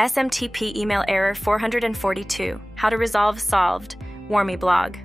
SMTP email error 442 How to Resolve Solved, Warmy blog.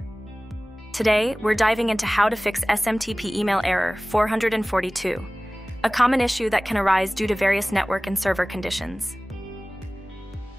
Today, we're diving into how to fix SMTP email error 442, a common issue that can arise due to various network and server conditions.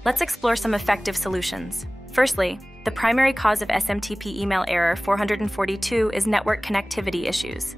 Let's explore some effective solutions. Firstly, the primary cause of SMTP email error 442 is network connectivity issues.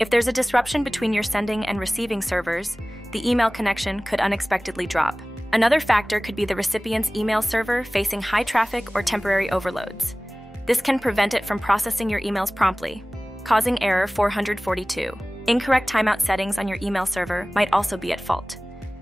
If there's a disruption between your sending and receiving servers, the email connection could unexpectedly drop. Another factor could be the recipient's email server facing high traffic or temporary overloads. This can prevent it from processing your emails promptly, causing error 442. Incorrect timeout settings on your email server might also be at fault.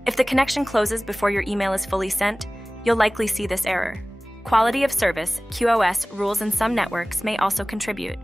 If the connection closes before your email is fully sent, you'll likely see this error. Quality of service, QoS, rules in some networks may also contribute.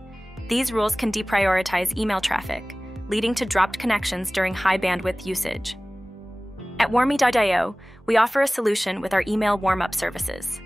These rules can deprioritize email traffic, leading to dropped connections during high bandwidth usage. At Warmy.io, we offer a solution with our email warm up services.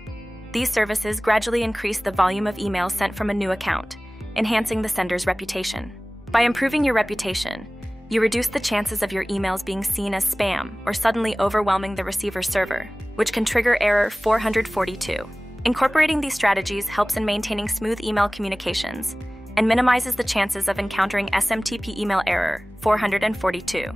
These services gradually increase the volume of emails sent from a new account, enhancing the sender's reputation. By improving your reputation, you reduce the chances of your emails being seen as spam or suddenly overwhelming the receiver's server, which can trigger error 442. Incorporating these strategies helps in maintaining smooth email communications and minimizes the chances of encountering SMTP email error 442.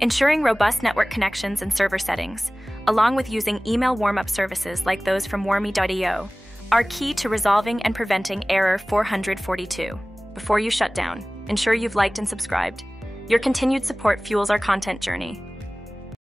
Ensuring robust network connections and server settings, along with using email warm-up services like those from Warmy.io, are key to resolving and preventing error 442. Before you shut down, ensure you've liked and subscribed your continued support fuels our content journey.